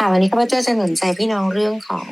ค่ะวันนี้ข้าพเจ้าจะสนใจพี่น้องเรื่องของ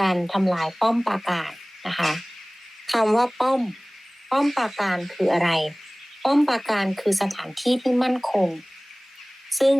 การทำลายป้อมปราการนะคะคำว่าป้อม ป้อมปราการคืออะไร ป้อมปราการคือสถานที่ที่มั่นคง ซึ่ง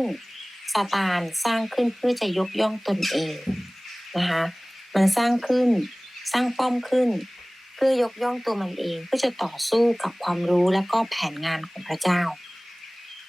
ซาตานสร้างขึ้นเพื่อจะยกย่องตนเองนะคะมันสร้างขึ้นสร้างป้อมขึ้น เพื่อยกย่องตัวมันเองเพื่อจะต่อสู้กับความรู้และก็แผนงานของพระเจ้า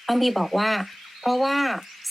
พระบีบอกว่า เพราะว่า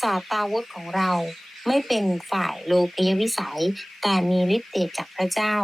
ศาสตาวุธของเราไม่เป็นฝ่ายโลภยวิสัย แต่มีฤทธิ์เดชจากพระเจ้า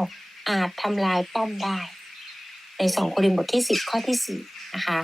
อาจทำลายป้อมได้ ในสองโครินธ์บทที่สิบข้อที่สี่นะคะ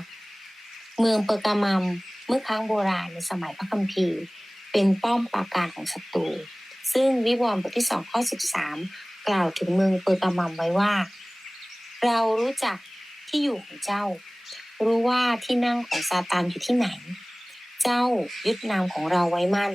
เมืองเปอร์กามัมเมื่อครั้งโบราณในสมัยพระคัมภีร์ เป็นป้อมปราการของศัตรูซึ่งวิวรณ์บทที่สองข้อสิบสามกล่าวถึงเมืองเปอร์กามัมไว้ว่า เรารู้จักที่อยู่ของเจ้า รู้ว่าที่นั่งของซาตานอยู่ที่ไหน เจ้ายึดนามของเราไว้มั่น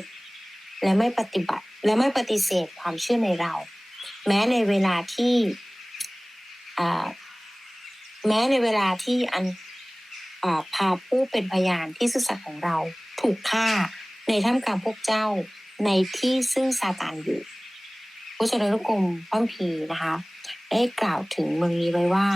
และไม่ปฏิบัติ และไม่ปฏิเสธความเชื่อในเรา แม้ในเวลาที่แม้ในเวลาที่อันอพาผู้เป็นพยานที่ซื่อสัตย์ของเราถูกฆ่าในท่ามกลางพวกเจ้าในที่ซึ่งซาตานอยู่พระเจ้านุกรมพระคัมภีนะคะ ได้กล่าวถึงเมืองนี้ไว้ว่า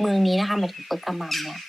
เมืองนี้นะคะหมายถึงเปอร์กามัมเนี่ย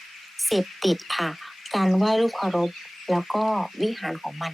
เสพติดค่ะ การไหว้รูปเคารพ แล้วก็วิหารของมัน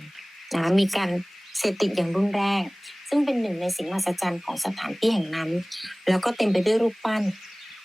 นะมีการเสพติดอย่างรุนแรง ซึ่งเป็นหนึ่งในสิ่งมหัศจรรย์ของสถานที่แห่งนั้น แล้วก็เต็มไปด้วยรูปปั้น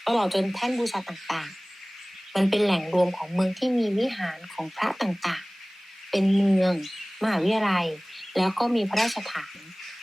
ตลอดจนแท่นบูชาต่างๆ มันเป็นแหล่งรวมของเมืองที่มีวิหารของพระต่างๆ เป็นเมือง มหาวิทยาลัย แล้วก็มีพระราชฐาน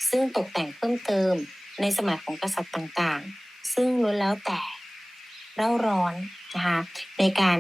ซึ่งตกแต่งเพิ่มเติมในสมัยของกษัตริย์ต่างๆ ซึ่งล้วนแล้วแต่เร่าร้อนนะคะในการ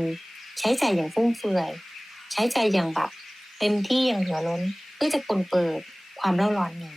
ใช้จ่ายอย่างฟุ่มเฟือย ใช้ใจอย่างแบบเต็มที่อย่างเหลือล้นเพื่อจะปนเปิดความเร่าร้อนนี้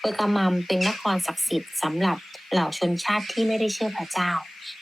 เปอร์กามัมเป็นนครศักดิ์สิทธิ์สำหรับเหล่าชนชาติที่ไม่ได้เชื่อพระเจ้า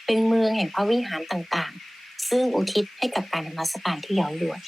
เป็นเมืองแห่งพระวิหารต่างๆ ซึ่งอุทิศให้กับการนมัสการที่เย้ายวน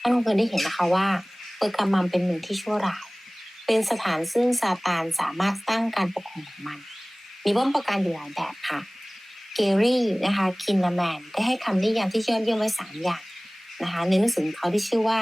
ท่านคงเคยได้เห็นนะคะว่า เปอร์กามัมเป็นเมืองที่ชั่วร้าย เป็นสถานซึ่งซาตานสามารถตั้งการปกครองของมัน มีป้อมปราการอยู่หลายแบบค่ะ เกรี่นะคะ คินนาแมน ได้ให้คำนิยามที่ยอดเยี่ยมไว้สามอย่าง นะคะในหนังสือของเขาที่ชื่อว่า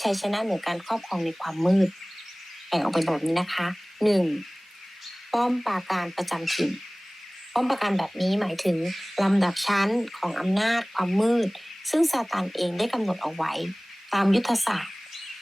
ชัยชนะเหนือการครอบครองในความมืดแบ่งออกเป็นแบบนี้นะคะหนึ่งป้อมปราการประจำถิ่น ป้อมปราการแบบนี้หมายถึงลำดับชั้นของอำนาจความมืด ซึ่งซาตานเองได้กำหนดเอาไว้ ตามยุทธศาสตร์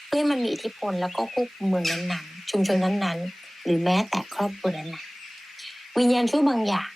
เพื่อมันมีอิทธิพลแล้วก็ควบคุมเมืองนั้นๆ ชุมชนนั้นๆ หรือแม้แต่ครอบครัวนั้นๆวิญญาณชั่วบางอย่าง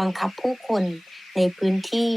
บังคับผู้คนในพื้นที่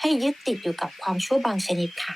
ให้ยึดติดอยู่กับความชั่วบางชนิดค่ะ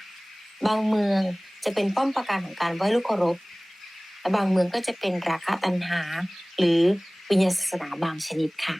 บางเมืองจะเป็นป้อมปราการของการไหว้ลูกเคารพและบางเมืองก็จะเป็นราคะตัณหา หรือวิญญาณศาสนาบางชนิดค่ะ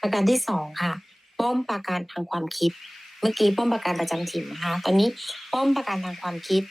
ประการที่สองค่ะ ป้อมปราการทางความคิด เมื่อกี้ป้อมปราการประจำถิ่นนะคะ ตอนนี้ป้อมปราการทางความคิด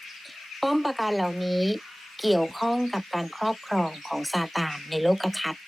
ป้อมปราการเหล่านี้เกี่ยวข้องกับการครอบครองของซาตานในโลกทัศน์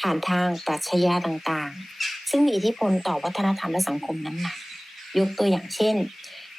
ผ่านทางปรัชญาต่างๆ ซึ่งมีอิทธิพลต่อวัฒนธรรมและสังคมนั้นๆยกตัวอย่างเช่น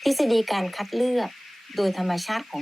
ทฤษฎีการคัดเลือก โดยธรรมชาติของ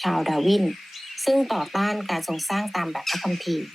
ชาวดาวิน ซึ่งต่อต้านการทรงสร้างตามแบบพระคัมภีร์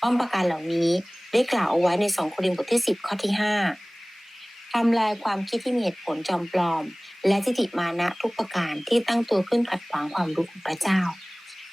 ป้อมปราการเหล่านี้ได้กล่าวเอาไว้ในสองโครินธ์บทที่ 10 ข้อที่ 5ทำลายความคิดที่มีเหตุผลจอมปลอม และทิฏฐิมานะทุกประการที่ตั้งตัวขึ้นขัดขวางความรู้ของพระเจ้า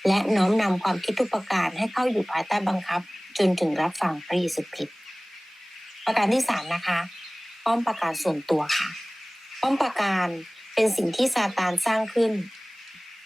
และน้อมนำความคิดทุกประการให้เข้าอยู่ภายใต้บังคับ จนถึงรับฟังพระเยซูคริสต์ประการที่สามนะคะ ป้อมปราการส่วนตัวค่ะ ป้อมปราการ เป็นสิ่งที่ซาตานสร้างขึ้น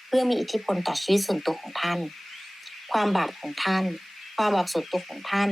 เพื่อมีอิทธิพลต่อชีวิตส่วนตัวของท่าน ความบาปของท่าน ความบาปส่วนตัวของท่าน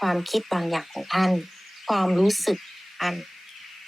ความคิดบางอย่างของท่าน ความรู้สึกอัน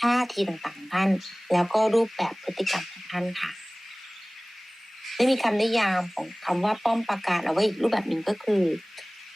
ท่าทีต่างๆของท่าน แล้วก็รูปแบบพฤติกรรมของท่านค่ะได้มีคำนิยามของคำว่าป้อมปราการเอาไว้อีกรูปแบบหนึ่งก็คือ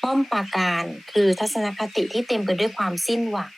ป้อมปราการคือทัศนคติที่เต็มไปด้วยความสิ้นหวัง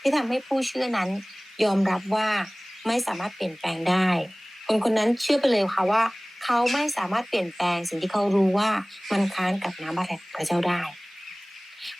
ที่ทำให้ผู้เชื่อนั้นยอมรับว่า ไม่สามารถเปลี่ยนแปลงได้ คนคนนั้นเชื่อไปเลยค่ะว่า เขาไม่สามารถเปลี่ยนแปลงสิ่งที่เขารู้ว่ามันค้านกับน้ำพระทัยพระเจ้าได้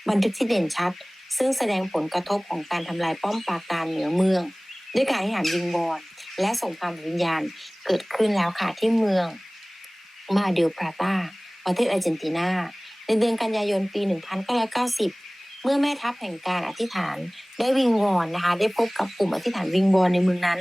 บันทึกที่เด่นชัด ซึ่งแสดงผลกระทบของการทำลายป้อมปราการเหนือเมือง ด้วยการให้หารวิงวอนและส่งความวิญญาณเกิดขึ้นแล้วค่ะที่เมืองมาเดลปราตาประเทศอาร์เจนตินาในเดือนกันยายนปี 1990 เมื่อแม่ทัพแห่งการอธิษฐานได้วิงวอนนะคะ ได้พบกับกลุ่มอธิษฐานวิงวอนในเมืองนั้น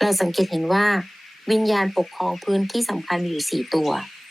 เราสังเกตเห็นว่าวิญญาณปกครองพื้นที่สำคัญมีอยู่สี่ตัว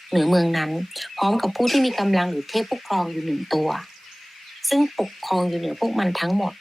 เหนือเมืองนั้น พร้อมกับผู้ที่มีกำลังหรือเทพปกครองอยู่หนึ่งตัว ซึ่งปกครองอยู่เหนือพวกมันทั้งหมด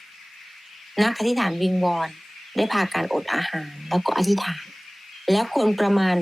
นักอธิษฐานวิงวอนได้พาการอดอาหารแล้วก็อธิษฐาน แล้วคนประมาณ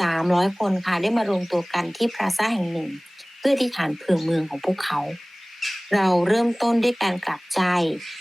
สามร้อยคนค่ะได้มารวมตัวกันที่พลาซ่าแห่งหนึ่ง เพื่ออธิษฐานเผื่อเมืองของพวกเขา เราเริ่มต้นด้วยการกลับใจ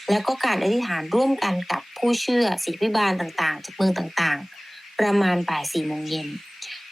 แล้วก็การอธิษฐานร่วมกันกับผู้เชื่อศิษย์วิบาลต่างๆ จากเมืองต่างๆ ประมาณบ่ายสี่โมงเย็น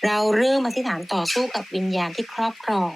เราเริ่มอธิษฐานต่อสู้กับวิญญาณที่ครอบครอง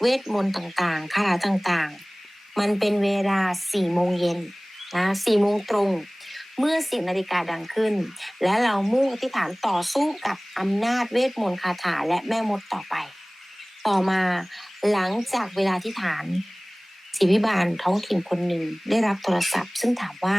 เวทมนต์ต่างๆคาถาต่างๆ มันเป็นเวลาสี่โมงเย็นนะสี่โมงตรง เมื่อเสียงนาฬิกาดังขึ้น และเรามุ่งอธิษฐานต่อสู้กับอำนาจเวทมนต์คาถาและแม่มดต่อไป ต่อมาหลังจากเวลาที่ฐาน ศิวิบาลท้องถิ่นคนหนึ่งได้รับโทรศัพท์ ซึ่งถามว่า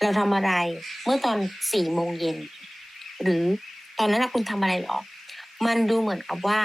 เราทำอะไรเมื่อตอนสี่โมงเย็นหรือตอนนั้นคุณทำอะไรหรอ มันดูเหมือนกับว่า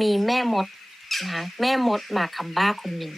มีแม่มดนะคะแม่มดมาคัมบ้าคนหนึ่ง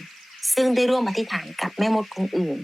ซึ่งได้ร่วมอธิษฐานกับแม่มดคนอื่น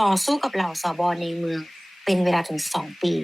ต่อสู้กับเหล่าสอบอในเมือง เป็นเวลาถึงสองปี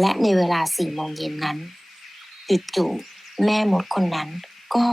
และในเวลาสี่โมงเย็นนั้นจู่ๆแม่มดคนนั้นก็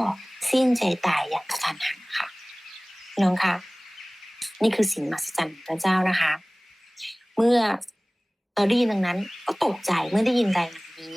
สิ้นใจตายอย่างกระทันหันค่ะ พี่น้องคะนี่คือสิ่งมหัศจรรย์พระเจ้านะคะ เมื่อเราได้ยินดังนั้น ก็ตกใจเมื่อได้ยินรายงานนี้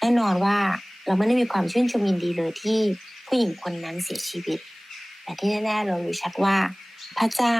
แน่นอนว่าเราไม่ได้มีความชื่นชมยินดีเลยที่ผู้หญิงคนนั้นเสียชีวิต แต่ที่แน่ๆเรารู้ชัดว่า พระเจ้า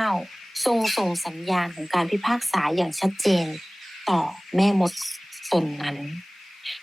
ทรงส่งสัญญาณของการพิพากษาอย่างชัดเจนต่อแม่มดตนนั้น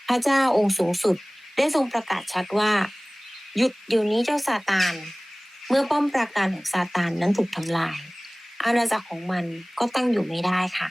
พระเจ้าองค์สูงสุดได้ทรงประกาศชัดว่า หยุดเดี๋ยวนี้เจ้าซาตาน เมื่อป้อมปราการของซาตานนั้นถูกทำลาย อาณาจักรของมันก็ตั้งอยู่ไม่ได้ค่ะ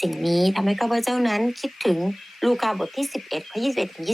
สิ่งนี้ทำให้ข้าพเจ้านั้นคิดถึงลูกาบทที่ 11ข้อ21ถึง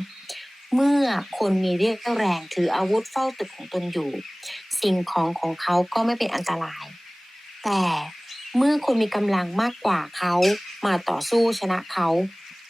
22 เมื่อคนมีเรี่ยวแรงถืออาวุธเฝ้าตึกของตนอยู่ สิ่งของของเขาก็ไม่เป็นอันตราย แต่เมื่อคนมีกำลังมากกว่าเขามาต่อสู้ชนะเขา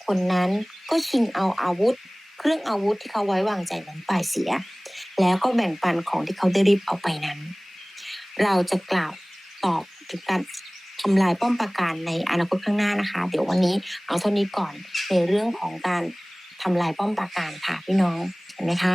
คนนั้นก็ชิงเอาอาวุธ เครื่องอาวุธที่เขาไว้วางใจนั้นไปเสีย แล้วก็แบ่งปันของที่เขาได้รีบเอาไปนั้น เราจะกล่าวตอบถึงการทำลายป้อมปราการในอนาคตข้างหน้านะคะ เดี๋ยววันนี้เอาเท่านี้ก่อนในเรื่องของการทำลายป้อมปราการค่ะพี่น้องเห็นไหมคะ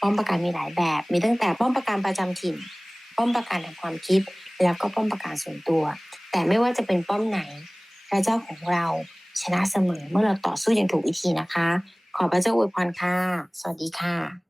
ป้อมปราการมีหลายแบบ มีตั้งแต่ป้อมปราการประจำถิ่น ป้อมปราการทางความคิด แล้วก็ป้อมปราการส่วนตัว แต่ไม่ว่าจะเป็นป้อมไหน พระเจ้าของเราชนะเสมอเมื่อเราต่อสู้อย่างถูกวิธีนะคะ ขอพระเจ้าอวยพรค่ะ สวัสดีค่ะ